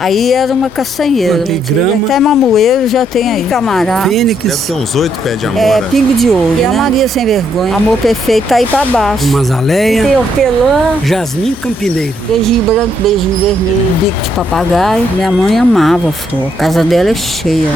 Aí era uma castanheira. Plantei grama. Até mamoeiro já tem aí. Camará. Fênix. Deve ter uns oito pés de É, amora. pingo de ouro. E a né? Maria sem vergonha. Amor perfeito tá aí pra baixo. Uma azaleia. Tem hortelã. Jasmim campineiro. Beijinho branco, beijinho vermelho, bico de papagaio. Minha mãe amava flor. A casa dela é cheia.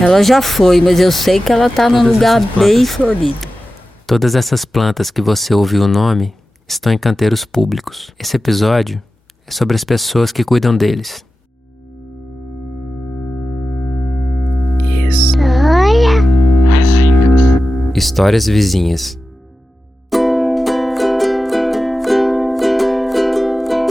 Ela já foi, mas eu sei que ela tá num Todas lugar essas bem florido. Todas essas plantas que você ouviu o nome estão em canteiros públicos. Esse episódio é sobre as pessoas que cuidam deles. Isso. Histórias vizinhas.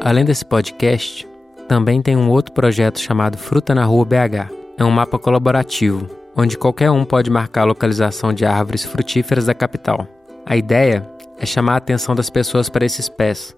Além desse podcast, também tem um outro projeto chamado Fruta na Rua BH. É um mapa colaborativo, onde qualquer um pode marcar a localização de árvores frutíferas da capital. A ideia é chamar a atenção das pessoas para esses pés,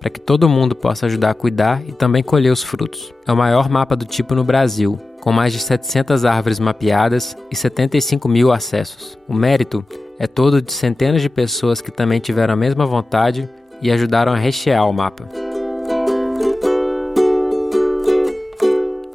para que todo mundo possa ajudar a cuidar e também colher os frutos. É o maior mapa do tipo no Brasil, com mais de 700 árvores mapeadas e 75 mil acessos. O mérito é todo de centenas de pessoas que também tiveram a mesma vontade e ajudaram a rechear o mapa.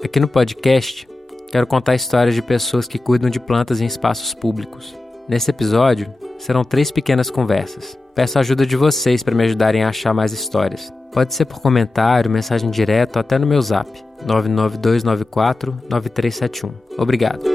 Aqui no podcast, quero contar histórias de pessoas que cuidam de plantas em espaços públicos. Nesse episódio, serão três pequenas conversas. Peço a ajuda de vocês para me ajudarem a achar mais histórias. Pode ser por comentário, mensagem direta ou até no meu zap, 992949371. Obrigado.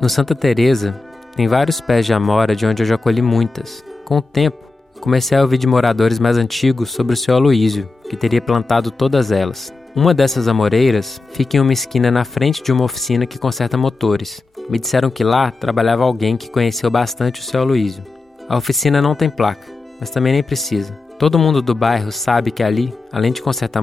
No Santa Teresa, tem vários pés de amora de onde eu já colhi muitas. Com o tempo, comecei a ouvir de moradores mais antigos sobre o seu Aloísio, que teria plantado todas elas. Uma dessas amoreiras fica em uma esquina na frente de uma oficina que conserta motores. Me disseram que lá trabalhava alguém que conheceu bastante o seu Aloísio. A oficina não tem placa, mas também nem precisa. Todo mundo do bairro sabe que ali, além de consertar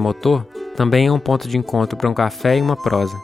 motor, também é um ponto de encontro para um café e uma prosa.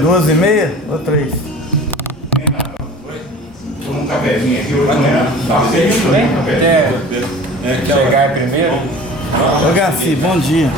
Duas e meia ou três? Cafezinho aqui hoje de manhã. Tá feito, né? É. Chegar primeiro. Ô Garcia, bom dia.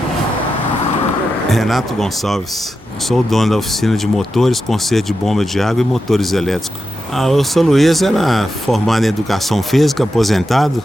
Renato Gonçalves. Sou o dono da oficina de motores, conserto de bomba de água e motores elétricos. Ah, o seu Luiz era formado em educação física, aposentado,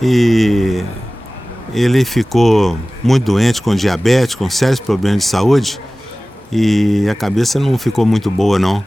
e ele ficou muito doente com diabetes, com sérios problemas de saúde, e a cabeça não ficou muito boa não.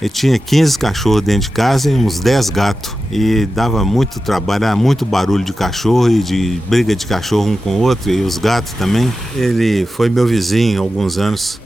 Ele tinha 15 cachorros dentro de casa e uns 10 gatos. E dava muito trabalho, era muito barulho de cachorro e de briga de cachorro um com o outro, e os gatos também. Ele foi meu vizinho há alguns anos,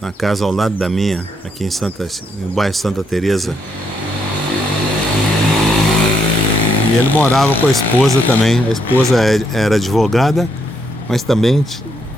na casa ao lado da minha, aqui em Santa, no bairro Santa Teresa. E ele morava com a esposa também. A esposa é- era advogada, mas também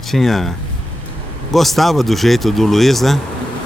tinha gostava do jeito do Luiz, né?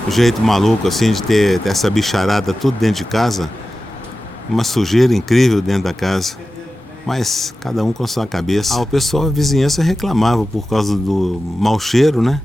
O jeito maluco assim de ter essa bicharada tudo dentro de casa. Uma sujeira incrível dentro da casa. Mas cada um com a sua cabeça. Ah, o pessoal, a vizinhança reclamava por causa do mau cheiro, né?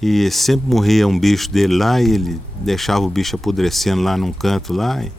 E sempre morria um bicho dele lá e ele deixava o bicho apodrecendo lá num canto lá. E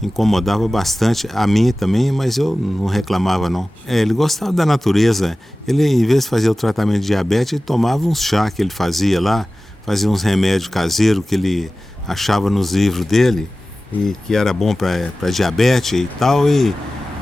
incomodava bastante a mim também, mas eu não reclamava não. É, ele gostava da natureza. Ele, em vez de fazer o tratamento de diabetes, ele tomava uns chá que ele fazia lá, fazia uns remédios caseiros que ele achava nos livros dele e que era bom para diabetes e tal e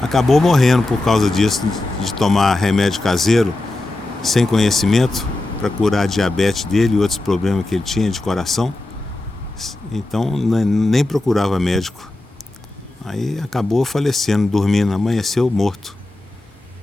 acabou morrendo por causa disso, de tomar remédio caseiro sem conhecimento para curar a diabetes dele e outros problemas que ele tinha de coração. Então ne- nem procurava médico. Aí acabou falecendo, dormindo, amanheceu morto.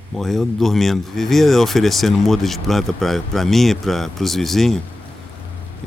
Morreu dormindo. Vivia oferecendo muda de planta para mim e para os vizinhos.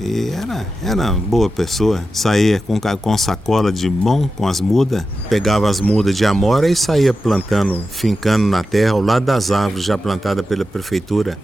E era, era boa pessoa. Saía com, com sacola de mão, com as mudas, pegava as mudas de amora e saía plantando, fincando na terra ao lado das árvores já plantadas pela prefeitura.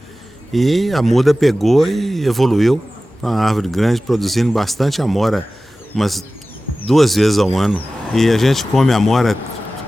E a muda pegou e evoluiu para uma árvore grande, produzindo bastante amora, umas duas vezes ao ano. E a gente come amora,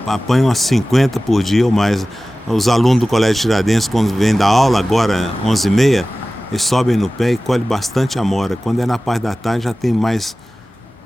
apanha umas 50 por dia ou mais. Os alunos do Colégio Tiradentes, quando vêm da aula, agora 11h30, eles sobem no pé e colhem bastante amora. Quando é na parte da tarde, já tem mais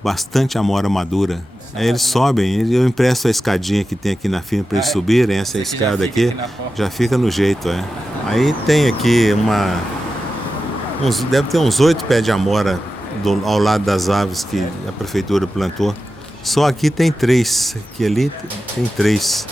bastante amora madura. Aí eles sobem, eu empresto a escadinha que tem aqui na firma para eles subirem, essa escada aqui, já fica no jeito, é. Aí tem aqui uma. Uns, deve ter uns oito pés de amora do, ao lado das árvores que a prefeitura plantou. Só aqui tem três, aqui ali tem três.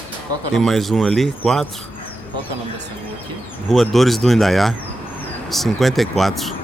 É Tem mais um ali, quatro. qual que é o nome dessa rua aqui? Rua Dores do Indaiá, 54.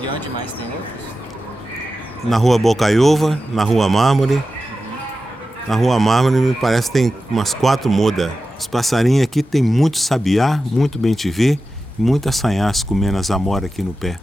E onde mais tem outros? Na rua Bocaiúva, na rua Mármore. Na rua Mármore me parece que tem umas quatro mudas. Os passarinhos aqui tem muito sabiá, muito bem te ver, e muita sanhaço comendo as amoras aqui no pé.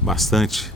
Bastante.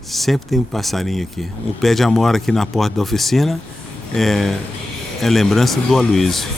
Sempre tem um passarinho aqui. O pé de amora aqui na porta da oficina é, é lembrança do Aloysio.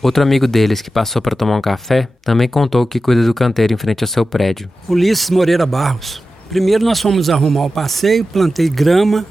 Outro amigo deles que passou para tomar um café também contou que cuida do canteiro em frente ao seu prédio. Ulisses Moreira Barros. Primeiro nós fomos arrumar o passeio, plantei grama,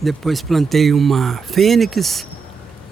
depois plantei uma fênix,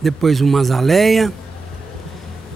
depois uma azaleia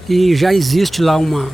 e já existe lá uma,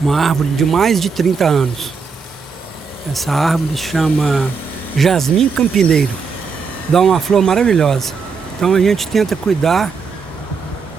uma árvore de mais de 30 anos. Essa árvore chama Jasmim Campineiro. Dá uma flor maravilhosa. Então a gente tenta cuidar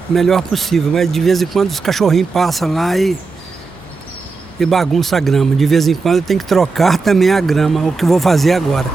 o melhor possível, mas de vez em quando os cachorrinhos passam lá e e bagunça a grama. De vez em quando tem que trocar também a grama, o que eu vou fazer agora.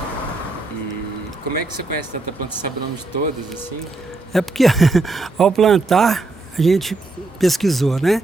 E como é que você conhece tanta planta? Você sabe o nome de todas, assim? É porque ao plantar a gente pesquisou, né?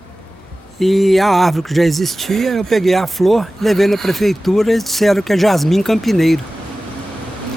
E a árvore que já existia, eu peguei a flor, levei na prefeitura e disseram que é jasmim campineiro.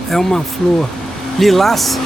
É uma flor lilás,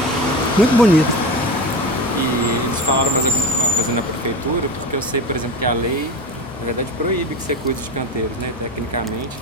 muito bonita. E eles falaram mais alguma coisa na prefeitura? Porque eu sei, por exemplo, que a lei, na verdade, proíbe que você cuide de canteiros, né? Tecnicamente.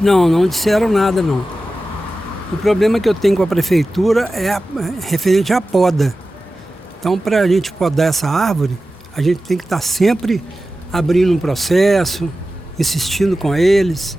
Não, não disseram nada não. O problema que eu tenho com a prefeitura é a- é referente à poda. Então, para a gente podar essa árvore, a gente tem que estar sempre abrindo um processo, insistindo com eles.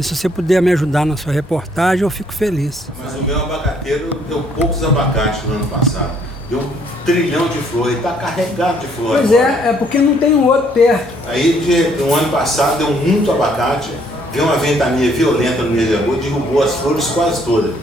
E se você puder me ajudar na sua reportagem, eu fico feliz. Mas o meu abacateiro deu poucos abacates no ano passado. Deu um trilhão de flores, está carregado de flores. Pois é, é porque não tem um outro perto. Aí de- no ano passado deu muito abacate, veio uma ventania violenta no mês de agosto, derrubou as flores quase todas.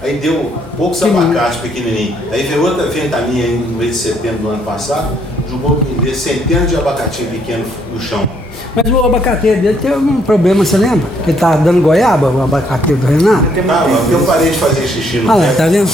Aí deu poucos abacates pequenininhos. Aí veio outra ventania no mês de setembro do ano passado, jogou centenas de abacatinhos pequenos no chão. Mas o abacateiro dele teve um problema, você lembra? Que ele estava dando goiaba, o abacateiro do Renato. Ah, mas eu parei de fazer xixi no Ah lá, tá vendo?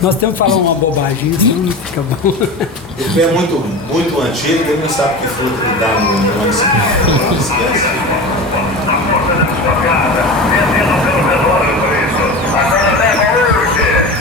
Nós temos que falar uma bobagem, senão não fica bom. O pé é muito, muito antigo, ele não sabe que fruta que dá no, no ano seguinte. Esquece.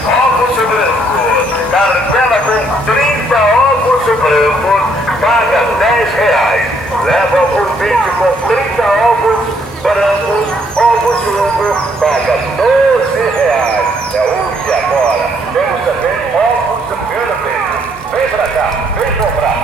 Ovos brancos. Cartela com 30 ovos brancos, paga 10 reais. Leva por 20 com 30 ovos brancos, ovos jumbo, paga 12 reais. É hoje agora. Temos também ovos vermelhos. Vem pra cá, vem comprar.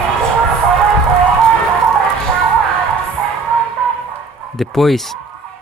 Depois,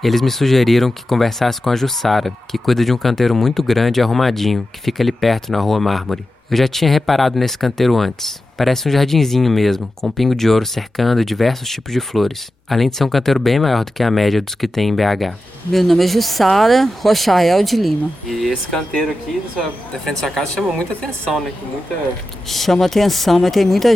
eles me sugeriram que conversasse com a Jussara, que cuida de um canteiro muito grande e arrumadinho, que fica ali perto na rua Mármore. Eu já tinha reparado nesse canteiro antes. Parece um jardinzinho mesmo, com um pingo de ouro cercando diversos tipos de flores. Além de ser um canteiro bem maior do que a média dos que tem em BH. Meu nome é Jussara Rochael de Lima. E esse canteiro aqui da frente da sua casa chama muita atenção, né? Muita. Chama atenção, mas tem muita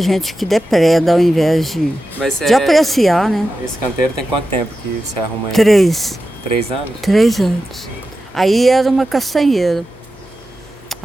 gente que depreda ao invés de, Mas de apreciar, né? Esse canteiro tem quanto tempo que você arruma ele? Três, Três anos? três anos. Aí era uma castanheira.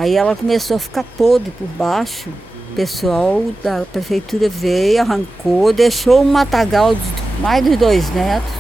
Aí ela começou a ficar podre por baixo. O pessoal da prefeitura veio, arrancou, deixou um matagal de mais de dois metros.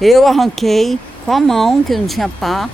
Eu arranquei com a mão, que não tinha pá.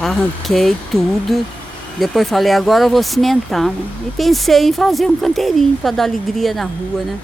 Arranquei tudo. Depois falei, agora eu vou cimentar, né? E pensei em fazer um canteirinho para dar alegria na rua, né?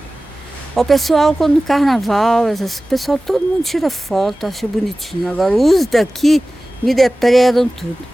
O pessoal, quando carnaval, o pessoal, todo mundo tira foto, acha bonitinho. Agora, os daqui me depredam tudo.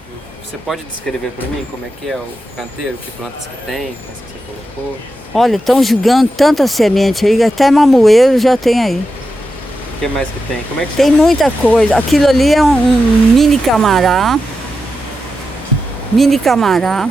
Você pode descrever para mim como é que é o canteiro, que plantas que tem, quais que você colocou? Olha, estão jogando tanta semente aí, até mamoeiro já tem aí. O que mais que tem? Como é que Tem chama? muita coisa. Aquilo ali é um, um mini camará. Mini camará.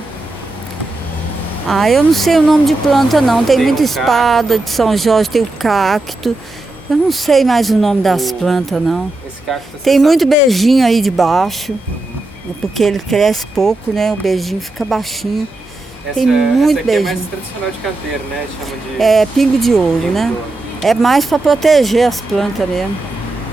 Ah, eu não sei o nome de planta não. Tem, Tem muita o espada de São Jorge, tem o cacto. Eu não sei mais o nome das plantas não. Cacto Tem sabe- muito beijinho aí de baixo. É porque ele cresce pouco, né? O beijinho fica baixinho. Essa, Tem muito essa aqui é mais beijinho. tradicional de canteiro, né? Chama de. É pingo de ouro, pingo né? de ouro. É mais para proteger as plantas mesmo.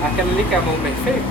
Aquela ali que é a mão perfeita?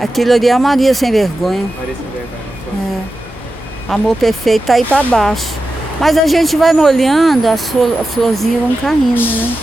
Aquilo ali é a Maria sem vergonha. Maria sem vergonha. É. Amor perfeito tá aí para baixo. Mas a gente vai molhando, as flor- as florzinhas vão caindo, né?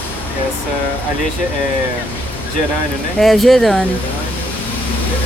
Essa ali é, é gerânio, né? É gerânio.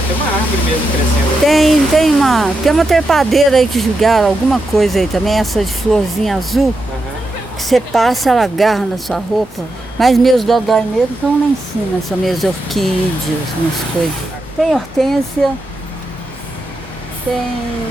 Tem uma árvore mesmo crescendo. Tem, tem uma, tem uma trepadeira aí que jogaram, alguma coisa aí também, essa de florzinha azul, Aham. que você passa, ela agarra na sua roupa. Mas meus dodói mesmo estão lá em cima, são minhas orquídeas, umas coisas. Tem hortênsia, tem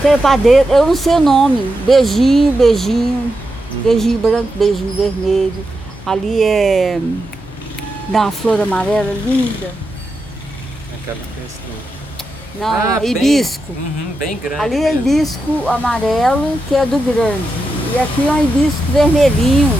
trepadeira, eu não sei o nome, beijinho, beijinho, beijinho branco, beijinho vermelho. Ali é dá uma flor amarela linda. Aquela questão. Não, Ah, bem- hibisco. Uhum, bem grande. Ali é mesmo. hibisco amarelo, que é do grande. E aqui é um hibisco vermelhinho,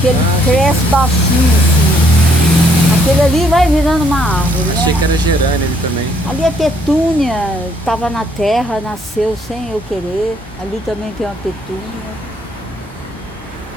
que ele Ah, cresce baixinho. Assim. Aquele ali vai virando uma árvore. né? Achei que era gerânio ali também. Ali é petúnia, estava na terra, nasceu sem eu querer. Ali também tem uma petúnia.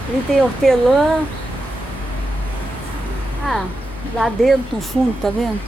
Ali tem hortelã. Ah, lá dentro, no fundo, tá vendo?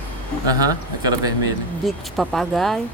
Aham, aquela vermelha. Bico de papagaio.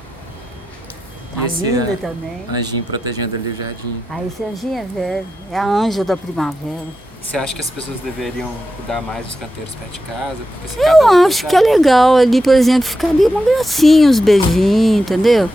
Tá esse linda é- também. Anjinho protegendo ali o jardim. Aí esse anjinho é velho, é a anja da primavera. Você acha que as pessoas deveriam cuidar mais dos canteiros perto de casa? Eu um acho que é legal ali, por exemplo, ficar ali uma gracinha, uns beijinhos, entendeu?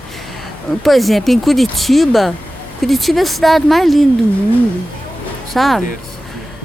Por exemplo, em Curitiba, Curitiba é a cidade mais linda do mundo, sabe? Canteiros.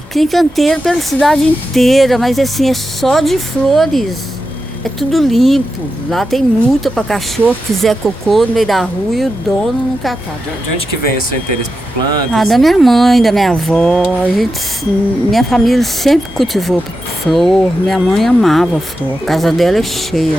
Tem canteiro pela cidade inteira, mas assim, é só de flores. É tudo limpo. Lá tem multa para cachorro que fizer cocô no meio da rua e o dono não catar. De, de onde que vem esse seu interesse por plantas? Ah, da minha mãe, da minha avó. A gente, minha família sempre cultivou flor. Minha mãe amava flor. A casa dela é cheia.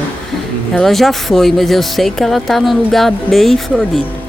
Ela já foi, mas eu sei que ela está num lugar bem florido.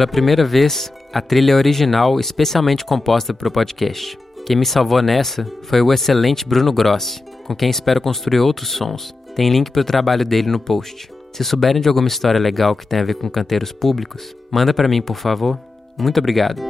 Pela primeira vez, a trilha original especialmente composta para o podcast. Quem me salvou nessa foi o excelente Bruno Grossi, com quem espero construir outros sons. Tem link para o trabalho dele no post. Se souberem de alguma história legal que tem a ver com canteiros públicos, manda para mim, por favor. Muito obrigado.